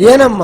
ಏನಮ್ಮ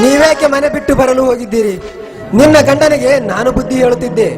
ನೀವೇಕೆ ಮನೆ ಬಿಟ್ಟು ಬರಲು ಹೋಗಿದ್ದೀರಿ? ನಿನ್ನ ಗಂಡನಿಗೆ ನಾನು ಬುದ್ಧಿ ಹೇಳುತ್ತಿದ್ದೆ.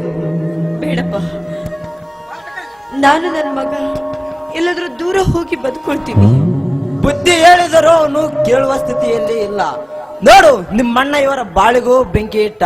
ಬೇಡಪ್ಪ. ನಾನು ನನ್ನ ಮಗ. ಎಲ್ಲಾದ್ರೂ ದೂರ ಹೋಗಿ ಬದುಕೊಳ್ತೀನಿ. ಬುದ್ಧಿ ಹೇಳಿದರೂ ಅವನು ಕೇಳುವ ಸ್ಥಿತಿಯಲ್ಲಿ ಇಲ್ಲ. ನೋಡು ನಿಮ್ಮಣ್ಣ ಇವರ ಬಾಳಿಗೂ ಬೆಂಕಿ ಇಟ್ಟ.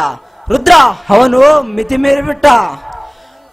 ರುದ್ರ ಅವನು ಮಿತಿ ಮೀರಿ ಬಿಟ್ಟ.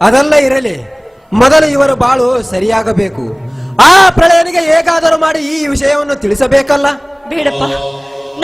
ಅದೆಲ್ಲ ಇರಲಿ. ಮೊದಲು ಇವರ ಬಾಳು ಸರಿಯಾಗಬೇಕು. ಆ ಪ್ರಳಯನಿಗೆ ಹೇಗಾದರೂ ಮಾಡಿ ಈ ವಿಷಯವನ್ನು ತಿಳಿಸಬೇಕಲ್ಲ? ಬೇಡಪ್ಪ.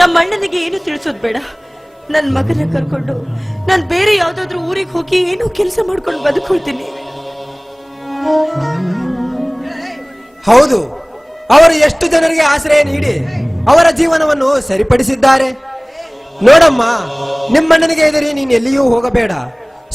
ನಮ್ಮ ಅಣ್ಣನಿಗೆ ಏನು ತಿಳಿಸೋದು ಬೇಡ. ನನ್ನ ಮಗನ ಕರ್ಕೊಂಡು ನಾನು ಬೇರೆ ಯಾವ್ದಾದ್ರು ಊರಿಗೆ ಹೋಗಿ ಏನೋ ಕೆಲಸ ಮಾಡ್ಕೊಂಡು ಬದುಕೊಳ್ತೀನಿ. ಹೌದು ಅವರು ಎಷ್ಟು ಜನರಿಗೆ ಆಶ್ರಯ ನೀಡಿ ಅವರ ಜೀವನವನ್ನು ಸರಿಪಡಿಸಿದ್ದಾರೆ. ನೋಡಮ್ಮ ನಿಮ್ಮಣ್ಣನಿಗೆ ಎದುರಿ ನೀನು ಎಲ್ಲಿಯೂ ಹೋಗಬೇಡ.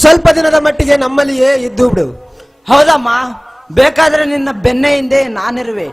ಸ್ವಲ್ಪ ದಿನದ ಮಟ್ಟಿಗೆ ನಮ್ಮಲ್ಲಿಯೇ ಇದ್ದು ಬಿಡು. ಹೌದಮ್ಮ ಬೇಕಾದ್ರೆ ನಿನ್ನ ಬೆನ್ನ ಹಿಂದೆ ನಾನಿರುವೆ.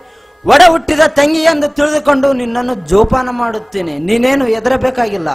ಒಡ ಹುಟ್ಟಿದ ತಂಗಿ ಎಂದು ತಿಳಿದುಕೊಂಡು ನಿನ್ನನ್ನು ಜೋಪಾನ ಮಾಡುತ್ತೇನೆ. ನೀನೇನು ಹೆದರಬೇಕಾಗಿಲ್ಲ.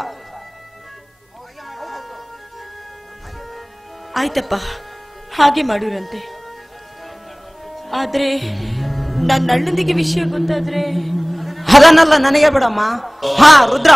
ಆಯ್ತಪ್ಪ ಹಾಗೆ ಮಾಡಿರಂತೆ. ಆದ್ರೆ ನನ್ನ ಅಣ್ಣನಿಗೆ ವಿಷಯ ಗೊತ್ತಾದ್ರೆ? ಅದನ್ನೆಲ್ಲ ನನಗೆ ಬಿಡಮ್ಮ. ಹಾ ರುದ್ರ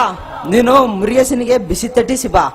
ನೀನು ಮುರಿಯಸನಿಗೆ ಬಿಸಿ ತಟ್ಟಿಸಿ ಬಾ.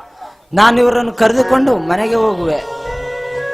ನಾನು ಇವರನ್ನು ಕರೆದುಕೊಂಡು ಮನೆಗೆ ಹೋಗುವೆ.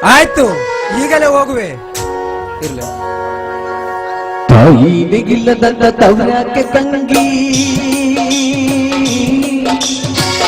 ಆಯ್ತು ಈಗಲೇ ಹೋಗುವೆ. ಇರ್ಲಿ. ತಾಯಿ ನೆಗಿಲ್ಲದಂತ ತವರಕ್ಕೆ ತಂಗಿ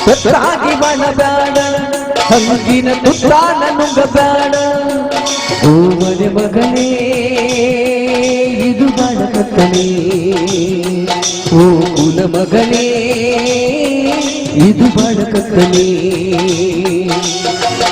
ಸತ್ತಾಗಿ ಬಾಳಬೇಡ ಹಂಗಿನ ತುತ್ತಾನ ನುಂಗಬೇಡ ಓ ಮನೆ ಮಗನೇ, ಇದು ಬಾಳ ಕತ್ತನೆ ಓ ಕುಲ ಮಗನೇ, ಇದು ಬಾಳ ಕತ್ತನೆ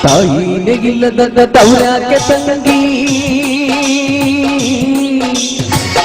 ತಾಯಿ ನೆಗಿಲ್ಲದಂತ ತವರಕ್ಕೆ ತಂಗಿ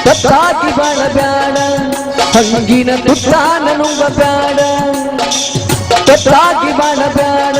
ತಪ್ಪಾಗಿ ಬಾಳಬೇಡ ಹಂಗಿನ ತುತ್ತಾನ ನುಂಗಬೇಡ ತಪ್ಪಾಗಿ ಬಾಳಬೇಡ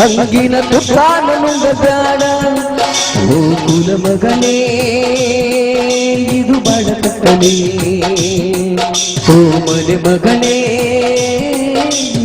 ಹಂಗಿನ ತುತ್ತಾನ ನುಂಗಬೇಡ ಓ ಕುಲ ಮಗನೇ, ಇದು ಬಾಳ ಕಟ್ಟನೆ ಓ ಮನೆ ಮಗನೇ,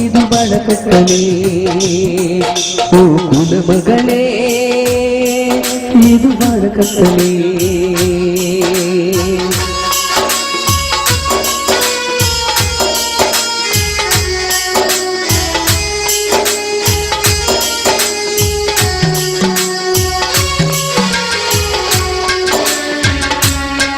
ಇದು ಬಾಳ ಕಟ್ಟನೆ ಓ ಕುಲ ಮಗನೇ, ಇದು ಬಾಳ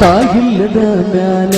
ತಾಯಿಲ್ಲದ ಮ್ಯಾಲ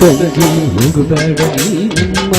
ತಂಗಿ ಹೋಗಬೇಡ ನಿಮ್ಮ.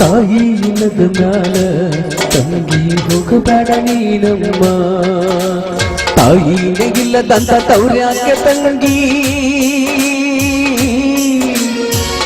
ತಾಯಿ ಇಲ್ಲದ ಮ್ಯಾಲ ತಂಗಿ ಹೋಗಬೇಡ ನೀನಮ್ಮ ತಾಯಿನೇ ಇಲ್ಲದಂತ ತೌರ್ಯಾಕೆ ತಂಗಿ.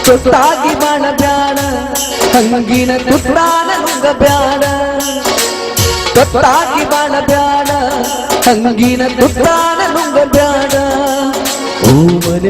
ತೊತ್ತಾಗಿ ಬಾಳಬ್ಯಾಡ ಹಂಗಿನ ಕುತ್ತಾನ ನುಂಗಬ್ಯಾಡ ತೊತ್ತಾಗಿ ಬಾಳಬ್ಯಾಡ ಹಂಗಿನ ಕುತ್ತಾನ ನುಂಗಬ್ಯಾಡ ಓ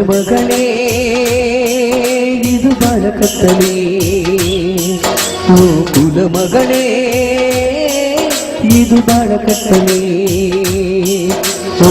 ಮಗನೇ ಇದು ಬಾಳ ಕತ್ತಲೆ ಓ ಕುಲ ಮಗನೇ ಇದು ಬಾಳ ಕತ್ತಲೆ ಓ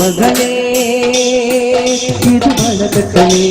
ಮಗನೇ ಇದು ಬಾಳ ಕತ್ತಲೆ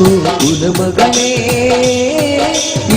ಓ ಕುಲ ಮಗನೇ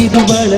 ಇದು ಬಾಳ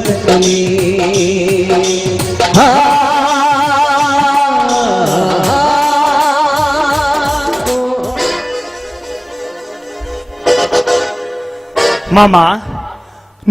ಮಾಮ,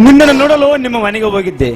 ನಿನ್ನನ್ನು ನೋಡಲು ನಿಮ್ಮ ಮನೆಗೆ ಹೋಗಿದ್ದೆ.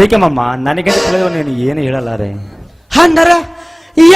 ಏಕೆ ಮಾಮ, ನನಗೆ ತಿಳಿದು ನೀನು ಏನು ಹೇಳಲಾರೆ ಅಂದರೆ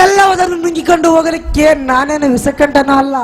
ಎಲ್ಲವದನ್ನು ನುಂಗಿಕೊಂಡು ಹೋಗಲಿಕ್ಕೆ ನಾನೇನು ವಿಸಕಂಠನ ಅಲ್ಲ.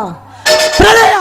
ಪ್ರಳಯ,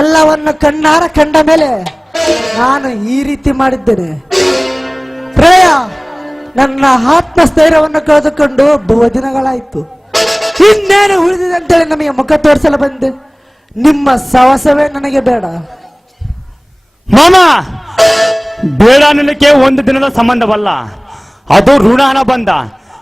ಎಲ್ಲವನ್ನು ಕಣ್ಣಾರ ಕಂಡ ಮೇಲೆ ನಾನು ಈ ರೀತಿ ಮಾಡಿದ್ದೇನೆ. ಪ್ರಳಯ, ನನ್ನ ಆತ್ಮಸ್ಥೈರ್ಯವನ್ನು ಕಳೆದುಕೊಂಡು ಬಹು ದಿನಗಳಾಯ್ತು. ಇನ್ನೇನು ಉಳಿದಿದೆ ಅಂತೇಳಿ ನಮಗೆ ಮುಖ ತೋರಿಸಲು ಬಂದೆ. ನಿಮ್ಮ ಸವಸವೇ ನನಗೆ ಬೇಡ. ಮಾಮ ಬೇಡ ಅನ್ನಲಿಕ್ಕೆ ಒಂದು ದಿನದ ಸಂಬಂಧವಲ್ಲ. ಅದು ಋಣ ಅನುಬಂಧ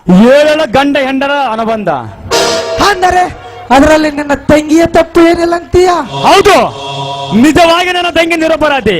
ಏಳಲ ಗಂಡ ಹೆಂಡರ ಅನುಬಂಧ. ಅಂದರೆ ಅದರಲ್ಲಿ ನನ್ನ ತಂಗಿಯ ತಪ್ಪು ಏನಿಲ್ಲ ಅಂತೀಯ? ಹೌದು ನಿಜವಾಗಿ ನನ್ನ ತಂಗಿ ನಿರಪರಾಧಿ.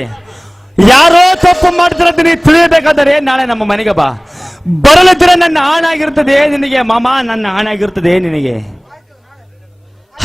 ಯಾರೋ ತಪ್ಪು ಮಾಡ್ತಿರೋದು ನೀ ತಿಳಿಯಬೇಕಾದರೆ ನಾಳೆ ನಮ್ಮ ಮನೆಗೆ ಬಾ. ಬರಲಿದ್ದರೆ ನನ್ನ ಆಣಾಗಿರ್ತದೆ ನಿನಗೆ ಮಾಮ ನನ್ನ ಆಣಾಗಿರ್ತದೆ ನಿನಗೆ.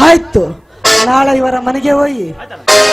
ಆಯ್ತು. ನಾಳೆ ಇವರ ಮನೆಗೆ ಹೋಗಿ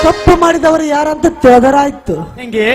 ತಪ್ಪು ಮಾಡಿದವರು ಯಾರಂತ ತಿಳಿದರಾಯ್ತು ಹೆಂಗೆ?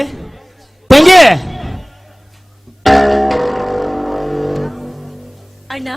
ಹೆಂಗೆ? ಅಣ್ಣ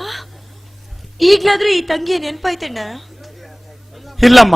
ಈಗ್ಲಾದ್ರೂ ಈ ತಂಗಿ ನೆನ್ಪಾಯ್ತಣ್ಣ? ಇಲ್ಲಮ್ಮ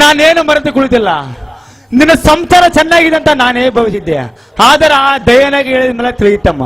ನಾನೇನು ಮರೆತು ಕುಳಿತಿಲ್ಲ. ನಿನ್ನ ಸಂಸಾರ ಚೆನ್ನಾಗಿದೆ ಅಂತ ನಾನೇ ಭಾವಿಸಿದ್ದೆ. ಆದರೆ ಆ ದಯನಾಗಿ ಹೇಳಿದ ಮೇಲೆ ತಿಳಿಯಿತಮ್ಮ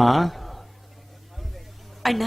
ಅಣ್ಣ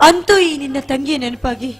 ಅಂತೂ ಈ ನಿನ್ನ ತಂಗಿಯ ನೆನಪಾಗಿ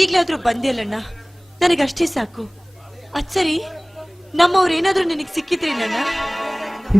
ಈಗ್ಲಾದ್ರೂ ಬಂದಿಯಲ್ಲಣ್ಣ? ನನಗಷ್ಟೇ ಸಾಕು. ಅಚ್ಚರಿ ಸರಿ ನಮ್ಮವ್ರು ಏನಾದ್ರೂ ನಿನಗೆ ನನ್ನ?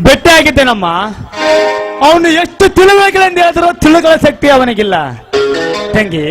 ಬೆಟ್ಟ ಆಗಿದ್ದೇನಮ್ಮ? ಅವನು ಎಷ್ಟು ತಿಳುವಳಿಕೆಯಿಂದ ಹೇಳಿದ್ರು ತಿಳುಗಳ ಶಕ್ತಿ ಅವನಿಗಿಲ್ಲ. ತಂಗಿ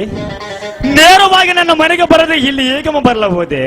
ನೇರವಾಗಿ ನನ್ನ ಮನೆಗೆ ಬರದೆ ಇಲ್ಲಿ ಹೇಗಮ್ಮ ಹೋದೆ?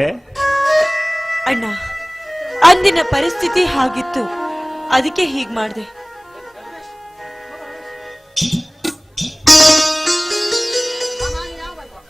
ಅಣ್ಣ ಅಂದಿನ ಪರಿಸ್ಥಿತಿ ಹಾಗಿತ್ತು. ಅದಕ್ಕೆ ಹೀಗ್ ಮಾಡ್ದೆ.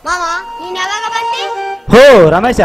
ಮಾವ ನೀನ್ ಯಾವಾಗ ಬಂದಿ? ಹೋ, ರಮೇಶ.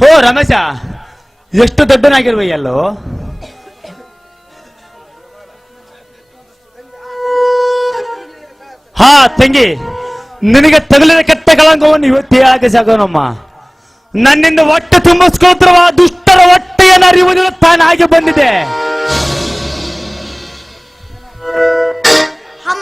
ಹೋ, ರಮೇಶ. ಎಷ್ಟು ದೊಡ್ಡನಾಗಿರುವೆಯಲ್ಲೋ ಹಾ, ತಂಗಿ. ನಿನಗೆ ತಗಲಿನ ಕೆಟ್ಟ ಕಳಂಕವನ್ನು ಇವತ್ತು ಹೇಳಕ್ಕೆ ಸಾಕೋನಮ್ಮ ನನ್ನಿಂದ ಹೊಟ್ಟೆ ತುಂಬಿಸ್ಕೊಳ್ತಿರುವ ದುಷ್ಟರ ಹೊಟ್ಟೆಯನ್ನು ಅರಿವುದಿಲ್ಲ ತಾನಾಗಿ ಬಂದಿದೆ.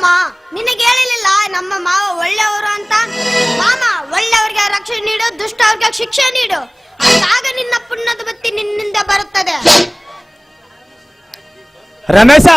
ಅಮ್ಮ ನಿನಗೆ ಹೇಳಿಲ್ಲ ನಮ್ಮ ಮಾವ ಒಳ್ಳೆಯವರು ಅಂತ? ಮಾಮ, ಒಳ್ಳೆಯವರಿಗೆ ರಕ್ಷಣೆ ನೀಡು, ದುಷ್ಟವ್ರಿಗೆ ಶಿಕ್ಷೆ ನೀಡು. ಆಗ ನಿನ್ನ ಪುಣ್ಯದ ಬತ್ತಿ ನಿನ್ನಿಂದ ಬರುತ್ತದೆ. ರಮೇಶ,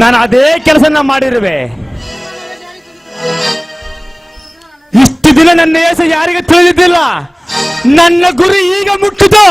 ನಾನು ಅದೇ ಕೆಲಸನ ಮಾಡಿರುವೆ. ಇಷ್ಟು ದಿನ ನನ್ನ ಹೆಸರು ಯಾರಿಗೆ ತಿಳಿದಿದ್ದಿಲ್ಲ. ನನ್ನ ಗುರಿ ಈಗ ಮುಟ್ಟಿತು.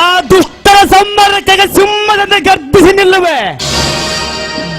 ಆ ದುಷ್ಟರ ಸಂಬರಕ್ಕೆ ಸಿಂಹದಂತೆ ಗರ್ಭಿಸಿ ನಿಲ್ಲುವೆ.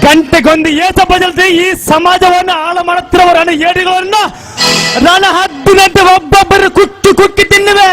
ಗಂಟೆಗೊಂದು ಏತ ಈ ಸಮಾಜವನ್ನು ಹಾಳು ಮಾಡುತ್ತಿರುವ ರಣ ಏಡಿಗಳನ್ನು ನನ್ನ ಹದ್ದಿನಂತೆ ಒಬ್ಬೊಬ್ಬರು ಕುಕ್ಕಿ ಕುಕ್ಕಿ ತಿನ್ನುವೆ.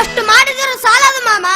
ಅಷ್ಟು ಮಾಡಿದರೂ ಸಾಲದು ಮಾಮ.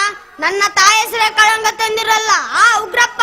ನನ್ನ ತಾಯಿ ಹೆಸರೇ ಕಳಂಗ ತಂದಿರಲ್ಲ. ಆ ಉಗ್ರಪ್ಪ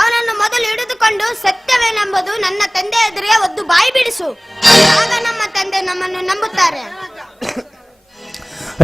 ಅವನನ್ನು ಮೊದಲು ಹಿಡಿದುಕೊಂಡು ಸತ್ಯವೇನೆಂಬುದು ನನ್ನ ತಂದೆ ಎದುರಿಗೆ ಒದ್ದು ಬಾಯಿ ಬಿಡಿಸು. ಆಗ ನಮ್ಮ ತಂದೆ ನಮ್ಮನ್ನು ನಂಬುತ್ತಾರೆ.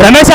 ರಮೇಶ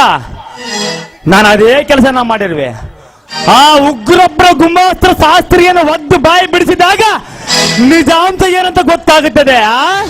ನಾನು ಅದೇ ಕೆಲಸನ ಮಾಡಿರುವೆ. ಆ ಉಗ್ರೊಬ್ಬರ ಗುಮಾಸ್ತ್ರ ಶಾಸ್ತ್ರಿಯನ್ನು ಒದ್ದು ಬಾಯಿ ಬಿಡಿಸಿದಾಗ ನಿಜಾಂತ ಏನಂತ ಗೊತ್ತಾಗುತ್ತದೆ, ಆ?